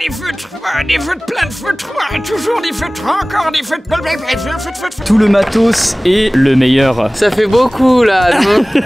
des feutres, ah, des feutres, plein de feutres, toujours des feutres, encore des feutres. Tout le matos est le meilleur. Ça fait beaucoup là.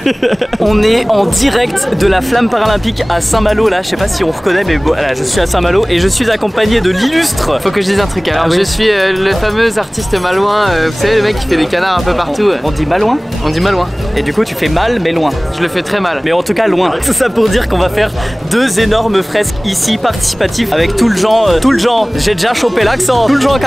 On est en direct de la flamme paralympique à Saint-Malo là, je sais pas si on reconnaît mais voilà, je suis à Saint-Malo et je suis accompagné de l'illustre. Faut que je dise un truc. Alors, Ah oui. je suis euh, le fameux artiste malouin. euh, vous savez, le mec qui fait des canards un peu partout. euh. On dit malouin On dit malouin. et du coup tu fais mal mais loin. Je le fais très mal. Mais en tout cas loin. Tout ça pour dire qu'on va faire deux énormes fresques ici participatives avec tout le genre, euh, tout le genre. J'ai déjà chopé l'accent. Tout le genre qui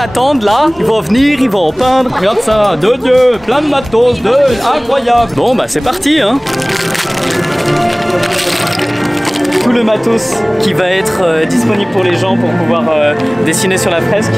attendent là, ils vont venir, ils vont peindre. Regarde ça, de Dieu, plein de matos, de incroyable. Bon bah c'est parti hein. Tout le matos qui va être euh, disponible pour les gens pour pouvoir euh, dessiner sur la fresque.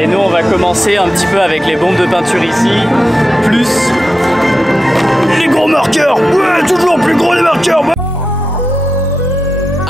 Et nous on va commencer un petit peu avec les bombes de peinture ici, plus les gros marqueurs. Toujours plus gros les marqueurs.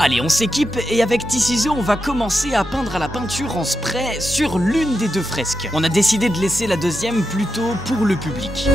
Allez, on s'équipe et avec Ticiso, on va commencer à peindre à la peinture en spray sur l'une des deux fresques. On a décidé de laisser la deuxième plutôt pour le public.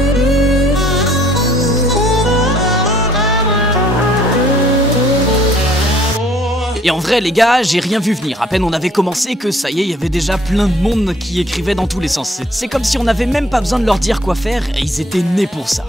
Et en vrai les gars, j'ai rien vu venir. À peine on avait commencé que ça y est, il y avait déjà plein de monde qui écrivait dans tous les sens. C'est- C'est comme si on n'avait même pas besoin de leur dire quoi faire et ils étaient nés pour ça.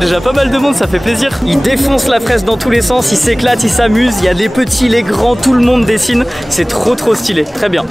Déjà pas mal de monde, ça fait plaisir. Ils défoncent la fresque dans tous les sens, ils s'éclatent, ils s'amusent. Il y a les petits, les grands, tout le monde dessine. C'est trop trop stylé. Très bien.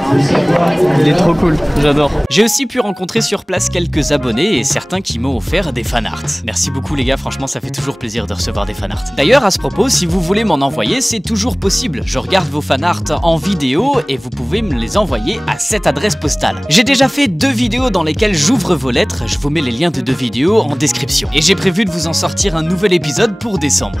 Il est trop cool, j'adore. J'ai aussi pu rencontrer sur place quelques abonnés et certains qui m'ont offert des fanarts. Merci beaucoup les gars, franchement ça fait toujours plaisir de recevoir des fanarts. D'ailleurs à ce propos, si vous voulez m'en envoyer, c'est toujours possible. Je regarde vos fanarts en vidéo et vous pouvez me les envoyer à cette adresse postale. J'ai déjà fait deux vidéos dans lesquelles j'ouvre vos lettres, je vous mets les liens de deux vidéos en description. Et j'ai prévu de vous en sortir un nouvel épisode pour décembre.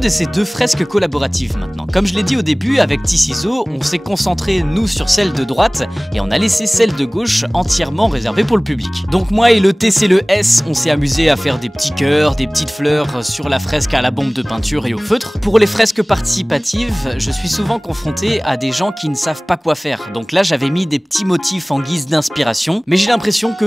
De ces deux fresques collaboratives maintenant, comme je l'ai dit au début, avec Ticiso, on s'est concentré nous sur celle de droite et on a laissé celle de gauche entièrement réservée pour le public. Donc moi et le TC le S, on s'est amusé à faire des petits cœurs, des petites fleurs sur la fresque à la bombe de peinture et au feutre. Pour les fresques participatives, je suis souvent confronté à des gens qui ne savent pas quoi faire. Donc là, j'avais mis des petits motifs en guise d'inspiration, mais j'ai l'impression que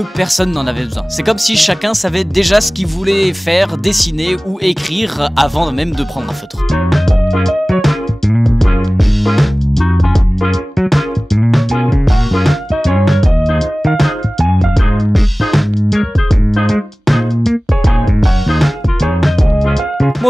personne n'en avait besoin. C'est comme si chacun savait déjà ce qu'il voulait faire, dessiner ou écrire avant même de prendre un feutre.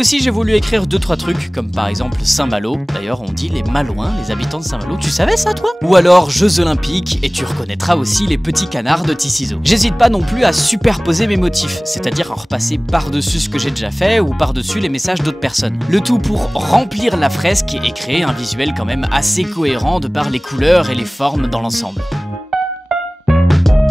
Aussi j'ai voulu écrire deux trois trucs comme par exemple Saint-Malo. D'ailleurs on dit les Malouins, les habitants de Saint-Malo. Tu savais ça toi? Ou alors Jeux Olympiques et tu reconnaîtras aussi les petits canards de Ticiso. J'hésite pas non plus à superposer mes motifs, c'est-à-dire à repasser par-dessus ce que j'ai déjà fait ou par-dessus les messages d'autres personnes. Le tout pour remplir la fresque et créer un visuel quand même assez cohérent de par les couleurs et les formes dans l'ensemble.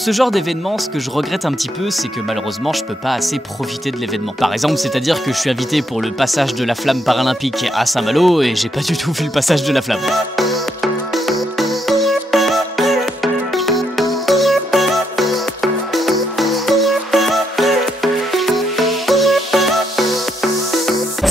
Ce genre d'événement, ce que je regrette un petit peu, c'est que malheureusement, je peux pas assez profiter de l'événement. Par exemple, c'est-à-dire que je suis invité pour le passage de la flamme paralympique à Saint-Malo et j'ai pas du tout vu le passage de la flamme.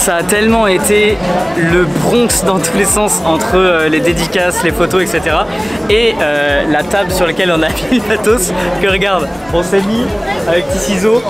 Ça a tellement été le Bronx dans tous les sens entre euh, les dédicaces, les photos, etc. Et euh, la table sur laquelle on a mis Matos, que regarde, on s'est mis avec petits ciseaux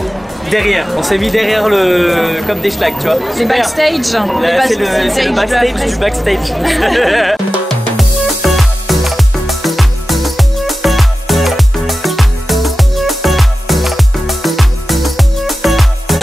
derrière. On s'est mis derrière le. comme des schlags, tu vois. Les Super. backstage. Là, Les C'est le, c'est le backstage du backstage.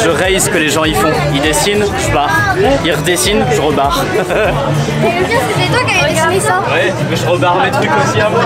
Je raye ce que les gens y font. Ils dessinent, je pars. Ils redessinent, je le pire, c'était toi qui avais dessiné ça. ouais, mais je repars mes trucs aussi à moi.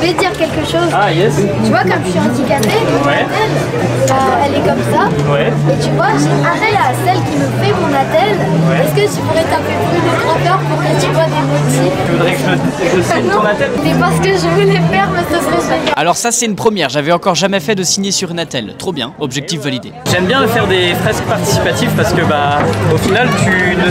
Je vais te dire quelque chose. Ah yes Tu vois, comme je suis handicapée, Ouais. elle, euh, elle est comme ça. Ouais. Et tu vois, j'ai pareil à celle qui me fait mon attelle. Est-ce que tu pourrais taper plus de grandeur pour que tu vois des motifs? Tu voudrais que je, je signe ton attelle C'est parce que je voulais faire, mais ce serait génial. Alors ça c'est une première, j'avais encore jamais fait de signer sur une attelle. Trop bien, objectif validé. J'aime bien faire des fresques participatives parce que bah au final tu ne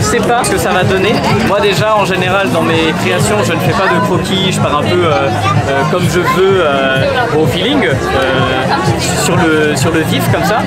sais pas ce que ça va donner. Moi déjà en général dans mes créations je ne fais pas de croquis, je pars un peu euh, euh, comme je veux euh, au feeling, sur, le, sur le vif comme ça.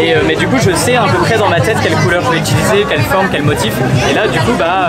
Et, mais du coup je sais à peu près dans ma tête quelle couleur je vais utiliser, quelle forme, quel motif. Et là du coup bah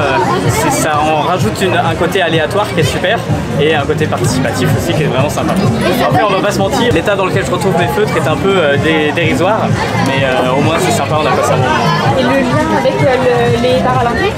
ça en rajoute un côté aléatoire qui est super et un côté participatif aussi qui est vraiment sympa. Après on va pas se mentir, l'état dans lequel je retrouve mes feutres est un peu dé- dérisoire, mais au moins c'est sympa, on a passé moment. Le lien avec euh, le- les Paralympiques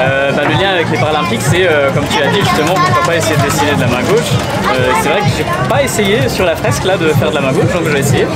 Euh, bah, le lien avec les Paralympiques, c'est euh, comme tu l'as dit justement, pourquoi pas essayer de dessiner de la main gauche. Euh, c'est vrai que j'ai pas essayé sur la fresque là de faire de la main gauche, donc je vais essayer.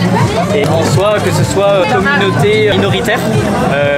Et en soi, que ce soit communauté minoritaire,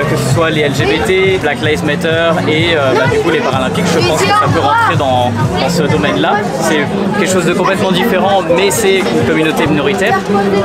que ce soit les LGBT, Black Lives Matter et bah, du coup les Paralympiques, je pense que ça peut rentrer dans, ce domaine-là. C'est quelque chose de complètement différent, mais c'est une communauté minoritaire.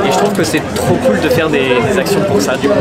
Et je trouve que c'est trop cool de faire des, des actions pour ça. Du coup,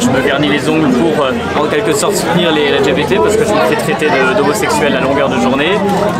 je me vernis les ongles pour en quelque sorte soutenir les LGBT parce que je me fais traiter d'homosexuel à longueur de journée.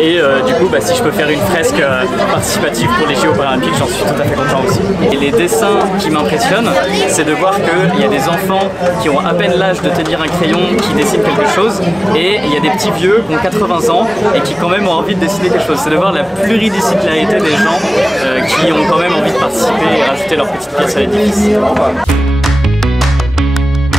Et euh, du coup, bah, si je peux faire une fresque euh, participative pour les JO paralympiques, j'en suis tout à fait content aussi. Et les dessins qui m'impressionnent, c'est de voir qu'il y a des enfants qui ont à peine l'âge de tenir un crayon, qui dessinent quelque chose, et il y a des petits vieux qui ont 80 ans et qui quand même ont envie de dessiner quelque chose. C'est de voir la pluridisciplinarité des gens euh, qui ont quand même envie de participer et rajouter leur petite pièce à l'édifice.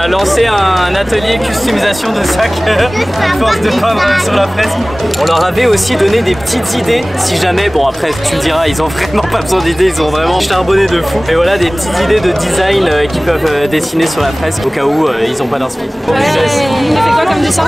A lancé un atelier customisation de sacs à force de peindre sur la fresque. On leur avait aussi donné des petites idées si jamais, bon après tu me diras, ils ont vraiment pas besoin d'idées, ils ont vraiment charbonné de fou. Et voilà des petites idées de design euh, qu'ils peuvent euh, dessiner sur la fresque au cas où euh, ils ont pas d'inspi. Bon, je laisse. Il a fait quoi comme dessin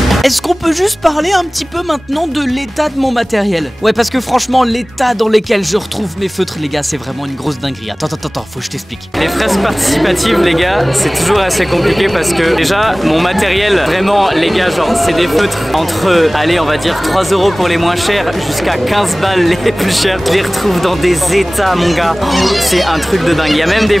Est-ce qu'on peut juste parler un petit peu maintenant de l'état de mon matériel? Ouais, parce que franchement, l'état dans lequel je retrouve mes feutres, les gars, c'est vraiment une grosse dinguerie. Attends, attends, attends, faut que je t'explique. Les fresques participatives, les gars, c'est toujours assez compliqué parce que déjà, mon matériel, vraiment, les gars, genre, c'est des feutres entre, allez, on va dire 3 euros pour les moins chers jusqu'à 15 balles les plus chers. Je les retrouve dans des états, mon gars. Oh, C'est un truc de dingue. Il y a même des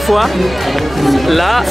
fois, là,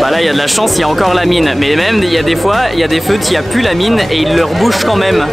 bah là, il y a de la chance, il y a encore la mine. Mais même, il y a des fois, il y a des feutres, il n'y a plus la mine et ils leur bouchent quand même.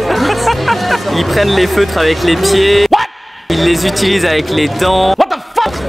Ils prennent les feutres avec les pieds. Ils les utilisent avec les dents.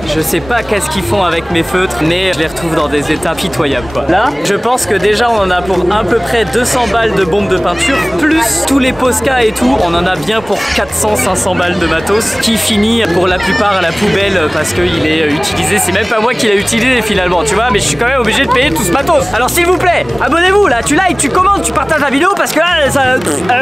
Je sais pas qu'est-ce qu'ils font avec mes feutres, mais je les retrouve dans des états pitoyables quoi. Là, je pense que déjà on en a pour à peu près 200 balles de bombes de peinture, plus tous les Posca et tout, on en a bien pour 400-500 balles de matos, qui finit pour la plupart à la poubelle parce qu'il est euh, utilisé. C'est même pas moi qui l'ai utilisé finalement, tu vois, mais je suis quand même obligé de payer tout ce matos. Alors s'il vous plaît, abonnez-vous là, tu likes, tu commentes, tu partages la vidéo parce que là, ça, euh,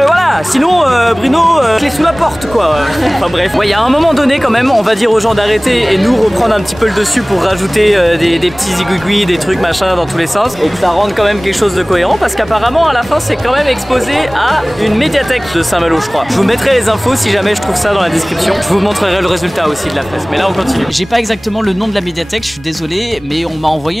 voilà, sinon euh, Bruno, euh, clé sous la porte quoi. Enfin bref, ouais, il y a un moment donné quand même, on va dire aux gens d'arrêter et nous reprendre un petit peu le dessus pour rajouter euh, des, des petits zigouigouis, des trucs machin dans tous les sens et que ça rende quand même quelque chose de cohérent parce qu'apparemment à la fin c'est quand même exposé à une médiathèque de Saint-Malo je crois. Je vous mettrai les infos si jamais je trouve ça dans la description. Je vous montrerai le résultat aussi de la fresque. Mais là on continue. J'ai pas exactement le nom de la médiathèque, je suis désolé, mais on m'a envoyé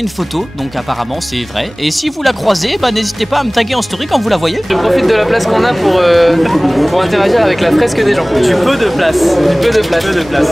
une photo, donc apparemment c'est vrai. Et si vous la croisez, bah n'hésitez pas à me taguer en story quand vous la voyez. Je profite de la place qu'on a pour, euh, pour interagir avec la fresque des gens. Du peu de place. Du peu de place. Peu de place.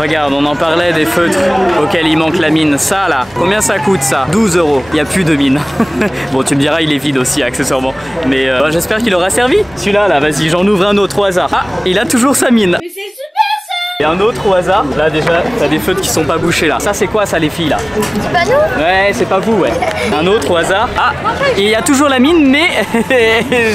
Regarde, on en parlait des feutres auxquels il manque la mine. Ça là, combien ça coûte ça? 12 euros. Il n'y a plus de mine. bon, tu me diras, il est vide aussi, accessoirement. Mais euh, bah, j'espère qu'il aura servi. Celui-là, là, vas-y, j'en ouvre un autre au hasard. Ah, il a toujours sa mine. Mais c'est super ça Et un autre au hasard. Là déjà, t'as des feutres qui sont pas bouchés là. Ça c'est quoi ça les filles là? C'est pas nous? Ouais, c'est pas vous, ouais. Un autre au hasard. Ah, et il y a toujours la mine, mais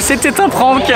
c'était un prank.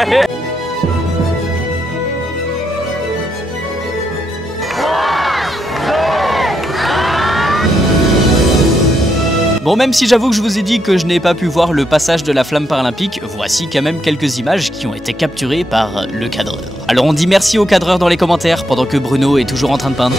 Bon, même si j'avoue que je vous ai dit que je n'ai pas pu voir le passage de la flamme paralympique, voici quand même quelques images qui ont été capturées par le cadreur. Alors on dit merci au cadreur dans les commentaires pendant que Bruno est toujours en train de peindre.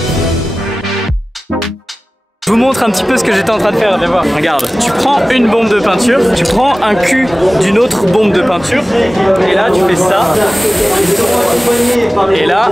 Je vous montre un petit peu ce que j'étais en train de faire. Viens voir. Regarde, tu prends une bombe de peinture, tu prends un cul d'une autre bombe de peinture, et là tu fais ça. Et là,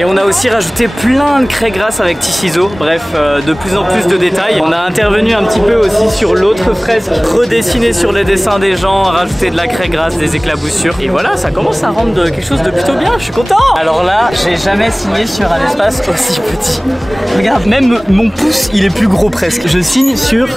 Et on a aussi rajouté plein de craie grasse avec Ticiso. Bref, euh, de plus en plus de détails. On a intervenu un petit peu aussi sur l'autre fresque, redessiné sur les dessins des gens, rajouté de la craie grasse, des éclaboussures. Et voilà, ça commence à rendre quelque chose de plutôt bien. Je suis content. Alors là, j'ai jamais signé sur un espace aussi petit. Regarde, même mon pouce, il est plus gros presque. Je signe sur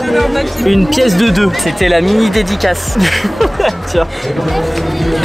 une pièce de deux. C'était la mini dédicace. Tiens.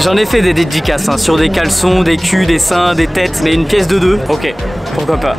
J'en ai fait des dédicaces hein, des caleçons, des culs, des seins, des têtes, mais une pièce de deux, ok, pourquoi pas.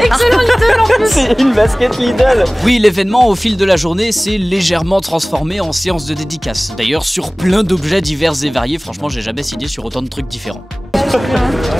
Excellent Lidl en plus C'est une basket Lidl Oui, l'événement au fil de la journée s'est légèrement transformé en séance de dédicace. D'ailleurs, sur plein d'objets divers et variés, franchement, j'ai jamais signé sur autant de trucs différents.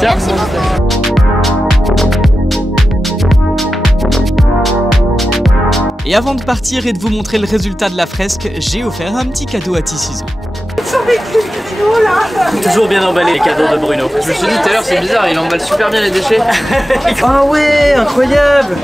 Merci beaucoup. Et avant de partir et de vous montrer le résultat de la fresque, j'ai offert un petit cadeau à Ticiso. Toujours bien emballé les cadeaux de Bruno. Je me suis dit tout à l'heure, c'est bizarre, il emballe super bien les déchets. Ah ouais, incroyable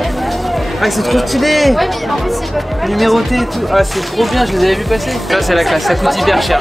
Ah c'est trop stylé Ouais, mais en fait, c'est pas Numéroté et tout. Ah, c'est trop bien, je les avais vus passer. Ça, c'est la classe, ça coûte hyper cher.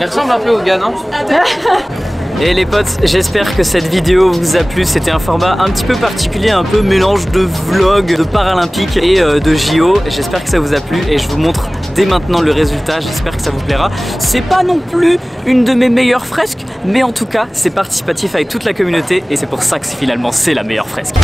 Il ressemble un peu au gars, non Et les potes, j'espère que cette vidéo vous a plu. C'était un format un petit peu particulier, un peu mélange de vlog, de paralympique et euh, de JO. J'espère que ça vous a plu et je vous montre dès maintenant le résultat. J'espère que ça vous plaira. C'est pas non plus une de mes meilleures fresques, mais en tout cas, c'est participatif avec toute la communauté et c'est pour ça que finalement c'est la meilleure fresque.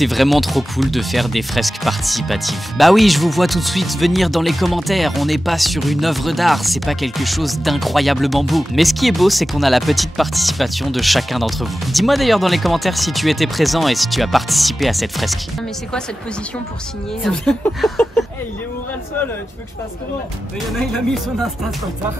C'est vraiment trop cool de faire des fresques participatives. Bah oui, je vous vois tout de suite venir dans les commentaires. On n'est pas sur une œuvre d'art, c'est pas quelque chose d'incroyablement beau. Mais ce qui est beau, c'est qu'on a la petite participation de chacun d'entre vous. Dis-moi d'ailleurs dans les commentaires si tu étais présent et si tu as participé à cette fresque. Mais c'est quoi cette position pour signer Hey, il est ouvert le sol, tu veux que je fasse comment? Il y en a, il a mis son Insta ce matin.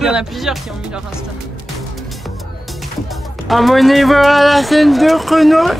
Il y en a plusieurs qui ont mis leur Insta. Abonnez-vous à la scène de Renault